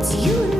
It's you and